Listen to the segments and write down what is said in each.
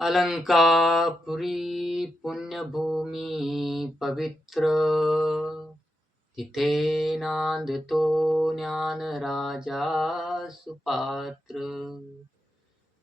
अलंकापुरी पुण्यभूमी पवित्र। तिथे नांदतो ज्ञान राजा सुपात्र।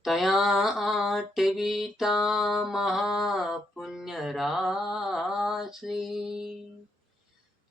तया आठविता महापुण्यराशी।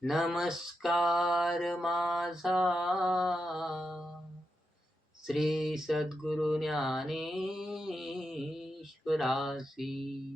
नमस्कार माझा। श्री सद्गुरु ज्ञानेश्वरासी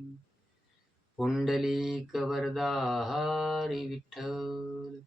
पुंडलिक वरदाहारी विठ्ठल।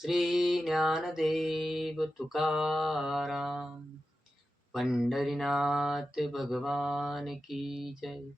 श्री ज्ञानदेव तुकाराम। पंढरीनाथ भगवान की जय।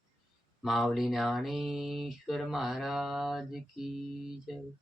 माऊली ज्ञानेश्वर महाराज की जय।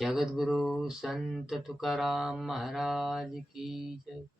जगद्गुरु संत तुकाराम महाराज की जय।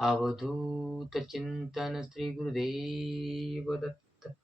अवधूत चिंतन श्री गुरुदेव दत्त।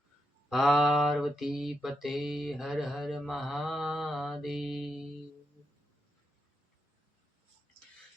पार्वती पते हर हर महादेव।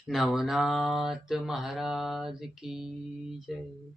नवनाथ महाराज की जय।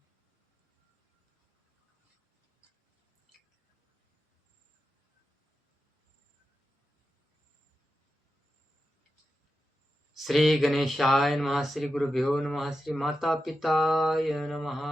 श्री गणेशाय नमः श्री गुरुभ्यो नमः श्री माता पिताय नमः।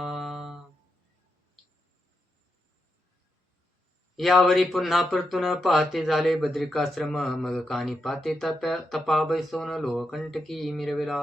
यावरी पुन्हा परतून पाहते झाले बद्रिकाश्रम मग कानी पाते तपा तपा बैसवून लोहकंटकी मिरविला।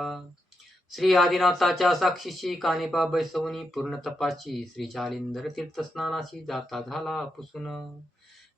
श्री आदिनाथाच्या साक्षीशी कानिपा बैसवनी पूर्ण तपाची श्री चालिंदर तीर्थ स्नानाशी जाता झाला पुसून।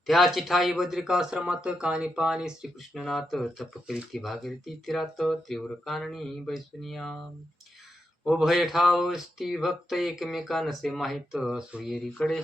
त्या चिठाई बद्रिकाश्रमात कानी पाणी श्रीकृष्णनाथ तप करीती भागीरथी तिरात तीव्र कानणी बैसुनिया. उभय ठाव स्त्री भक्त एकमेकांसे माहीत सोयरीकडे.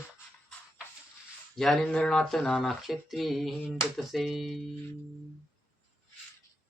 जालिंद्रनाथ नाना क्षेत्री हिंडतसे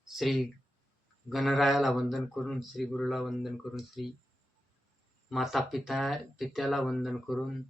श्री गणरायाला वंदन करून श्री गुरुला वंदन करून श्री माता पिता पित्याला वंदन करून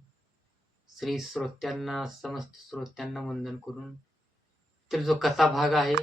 श्री श्रोत्यांना समस्त श्रोत्यांना वंदन करून. तर जो कथा भाग आहे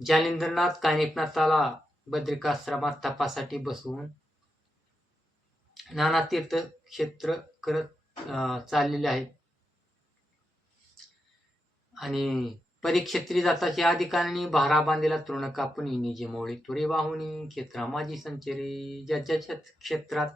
जालिंद्रनाथ कानिकनाथाला बद्रिकाश्रमात तपासाठी बसवून नाना तीर्थ क्षेत्र करत अं, चाललेले आहेत. आणि परीक्षेत्री जाताच्या अधिकाऱ्यांनी भारा बांधलेला तृण कापून निजे मोळी तुरे वाहुनी क्षेत्रा माझी संचरी ज्या ज्याच्या क्षेत्रात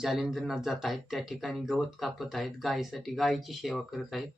जालिंद्रनाथ जात आहेत. त्या ठिकाणी गवत कापत आहेत. गायीसाठी गायीची सेवा करत आहेत.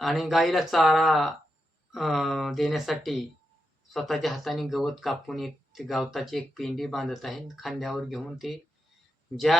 आणि गायीला चारा देण्यासाठी स्वतःच्या हाताने गवत कापून एक ते गवताची एक पेंडी बांधत आहेत. खांद्यावर घेऊन ते ज्या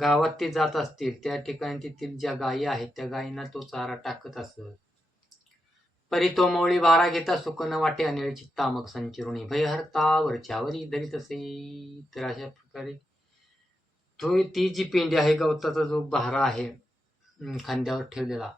गावात ते जात असतील त्या ठिकाणी तेथील ज्या गायी आहेत त्या गायींना तो चारा टाकत असत. परी तो मौळी बारा घेता सुकन न वाटे अनिळची तामक संचिरुणी. भय हरता वरच्यावरी धरीत असे तर अशा प्रकारे तो ती जी पेंडी आहे गवताचा जो बहारा आहे खांद्यावर ठेवलेला.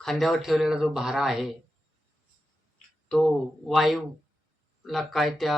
खांद्यावर ठेवलेला जो भारा आहे तो वायूला काय त्या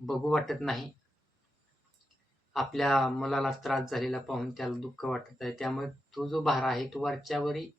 बघू वाटत नाही. आपल्या मुलाला त्रास झालेला पाहून त्याला दुःख वाटत आहे. त्यामुळे तो जो भारा आहे तो वरच्यावरी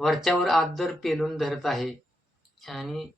वरच्यावर आदर पेलून धरत आहे. आणि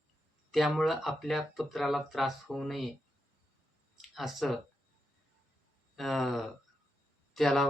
त्यामुळं आपल्या पुत्राला त्रास होऊ नये असं त्याला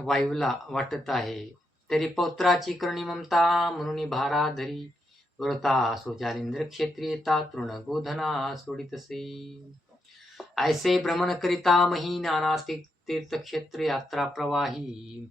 वायूला वाटत आहे. तरी पौत्राची करणी ममता म्हणून भारा धरी वरता असो जालिंद्र क्षेत्री तृण गोधना सोडितसे. ऐसे भ्रमण करिता मही नाना ती- तीर्थक्षेत्र यात्रा प्रवाही.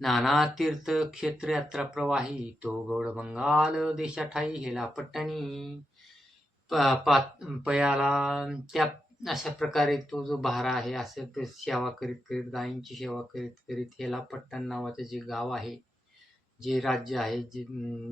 नाना तीर्थ क्षेत्र यात्रा प्रवाही. तो गौड बंगाल देशाठाई हेला पट्टणी पयाला त्या अशा प्रकारे तो जो भारा आहे असे ते सेवा करीत करीत गायींची सेवा करीत करीत हेला पट्टण नावाचं जे गाव आहे जे राज्य आहे जे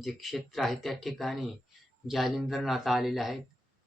जे क्षेत्र आहे त्या ठिकाणी जालिंद्रनाथ आलेले आहेत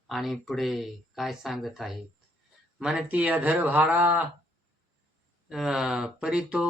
आणि पुढे काय सांगत आहेत? म्हणती अधर भारा परितो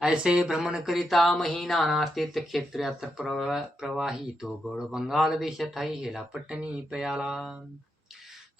ऐसे भ्रमण करिता महिना नातेत क्षेत्र प्रवा- प्रवाही तो गौड बंगाल देशात आहे हेला पट्टणी पयाला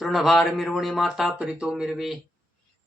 तृणभार मिरवणी माता परितो मिरवे.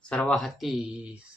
सर्व हाती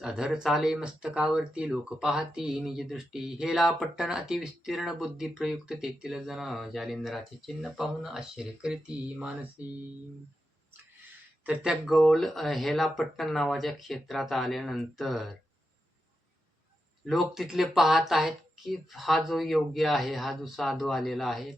अधर चाले मस्तकावरती लोक पाहती निज दृष्टी. हेला पट्टण अतिविस्तीर्ण बुद्धी प्रयुक्त तेथील जण जालिंद्राचे चिन्ह पाहून आश्चर्य करीती मानसी. तर त्या गौल हेलापट्टण नावाच्या क्षेत्रात आल्यानंतर लोक तिथले पाहत आहेत की हा जो योग्य आहे हा जो साधू आलेला आहे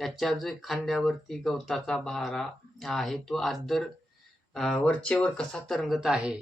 त्याच्या जो खांद्यावरती गवताचा भारा आहे तो आदर वरचेवर कसा तरंगत आहे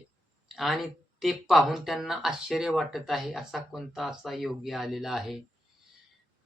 आणि ते पाहून त्यांना आश्चर्य वाटत आहे असा कोणता असा योग्य आलेला आहे?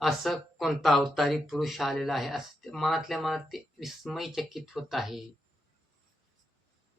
असं कोणता अवतारी पुरुष आलेला आहे? असं मनातल्या मनात ते विस्मयचकित होत आहे.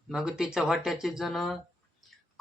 मग ते चव्हाट्याचे जण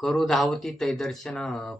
करू धावती तै दर्शन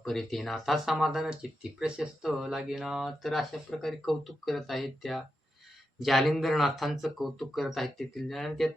परिते नाथा समाधान चित्ती प्रशस्त लागेना तर अशा प्रकारे कौतुक करत आहेत त्या जालिंदरनाथांचं कौतुक करत आहेत तेथील जण. आणि त्या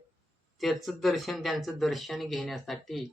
त्याचं दर्शन त्यांचं दर्शन घेण्यासाठी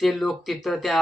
ते लोक तिथं त्या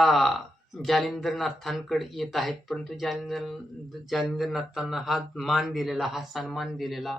जालिंदरनाथांकडे येत आहेत. परंतु जालिंदर जालिंदरनाथांना हा मान दिलेला हा सन्मान दिलेला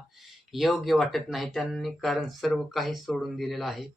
योग्य वाटत नाही. त्यांनी कारण सर्व काही सोडून दिलेलं आहे.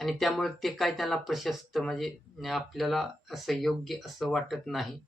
आणि त्यामुळे ते काय त्यांना प्रशस्त म्हणजे आपल्याला असं योग्य असं वाटत नाही.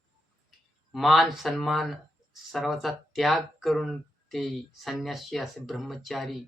मान सन्मान सर्वाचा त्याग करून ते संन्यासी असे ब्रह्मचारी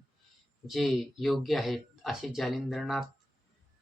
जे योग्य आहेत असे जालिंद्रनाथ.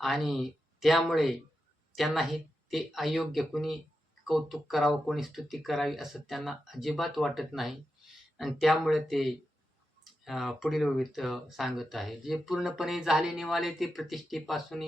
आणि त्यामुळे त्यांनाही ते अयोग्य कोणी कौतुक करावं कोणी स्तुती करावी असं त्यांना अजिबात वाटत नाही. आणि त्यामुळे ते पुढील ओळीत सांगत आहे. जे पूर्णपणे झाले निवाले ते प्रतिष्ठेपासून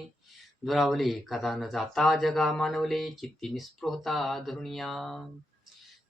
दुरावले. कदा न जाता जगा मानवले चित्ती निस्पृहता धरुणिया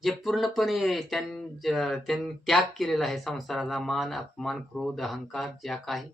जे पूर्णपणे त्यां- त्यांनी त्याग केलेला आहे संसाराचा मान अपमान क्रोध अहंकार ज्या काही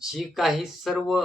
जी काही सर्व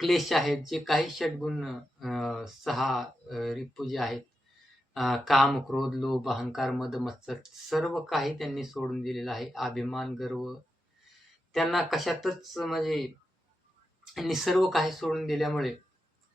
क्लेश आहेत जे काही षडगुण सहा रिपू जे आहेत काम क्रोध लोभ अहंकार मद मत्सर सर्व काही त्यांनी सोडून दिलेलं आहे. अभिमान गर्व त्यांना कशातच म्हणजे त्यांनी सर्व काही सोडून दिल्यामुळे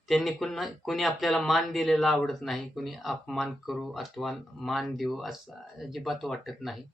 त्यांनी कुणा कोणी आपल्याला मान दिलेला आवडत नाही कोणी अपमान करू अथवा मान देऊ असं अजिबात वाटत नाही.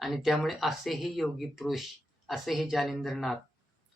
आणि त्यामुळे असेही योगी पुरुष असेही जालिंद्रनाथ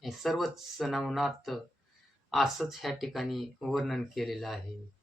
हे सर्वच नवनाथ असंच ह्या ठिकाणी वर्णन केलेलं आहे.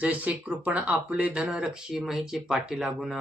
जैसे कृपण आपले धन रक्षी महीचे पाठी लागून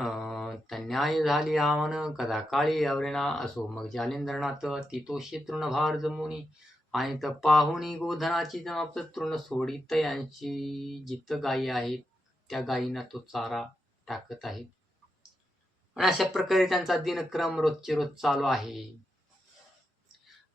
न्याय झाली आवन कदा काळी आवरेना असो. मग जालिंद्रनाथ तितोषी तृणभार जमुनी आणि तर पाहुणी गोधनाची जमाप्त तृण सोडित यांची जित गायी आहेत त्या गायींना तो चारा टाकत आहे. आणि अशा प्रकारे त्यांचा दिनक्रम रोजचे रोज चालू आहे.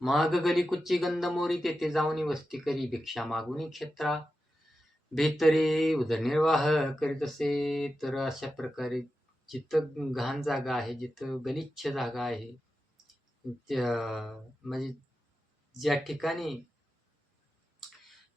मग गली कुच्ची गंधमोरी तेथे जाऊन वस्ती करी भिक्षा मागुनी क्षेत्रा. भेतरे उदरनिर्वाह करीत असे तर अशा प्रकारे जिथं घाण जागा आहे जिथं गलिच्छ जागा आहे त्या- म्हणजे ज्या ठिकाणी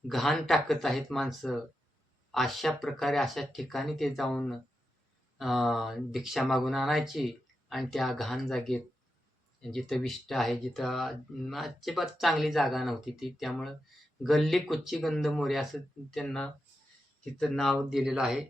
घाण टाकत आहेत माणसं अशा प्रकारे अशा ठिकाणी ते जाऊन भिक्षा मागून आणायची आणि त्या घाण जागेत जिथं विष्ट आहे जिथं अजिबात चांगली जागा नव्हती ती. त्यामुळं गल्ली कुच्ची गंधमोरी असं त्यांना तिथं नाव दिलेलं आहे.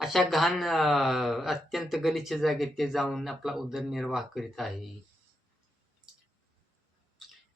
अशा घाण अत्यंत गलिच्छ जागेत ते जाऊन आपला उदरनिर्वाह करीत आहे.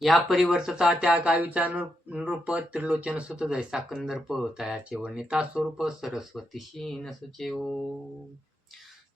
या परिवर्तता त्या गावीचा नृ- नृप त्रिलोचन सुत जाय कंदर्प तयाचे वर्णिता स्वरूप सरस्वतीशी नसुचे ओ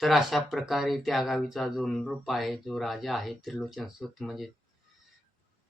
तर अशा प्रकारे त्या गावीचा जो नृप आहे जो राजा आहे त्रिलोचन सुत म्हणजे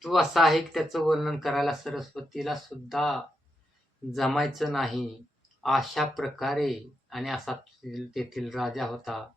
तो असा आहे की त्याचं वर्णन करायला सरस्वतीला सुद्धा जमायचं नाही. अशा प्रकारे आणि असा तेथील राजा होता.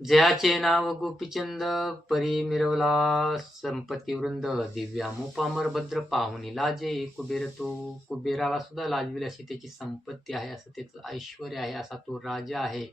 जयाचे नाव गोपीचंद परी मिरवला संपत्ती वृंद दिव्या मोपामर भद्र पाहुणी लाजे कुबेर तो कुबेराला सुद्धा लाजविल अशी त्याची संपत्ती आहे असं त्याचं ऐश्वर आहे असा तो राजा आहे.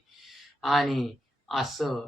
आणि असं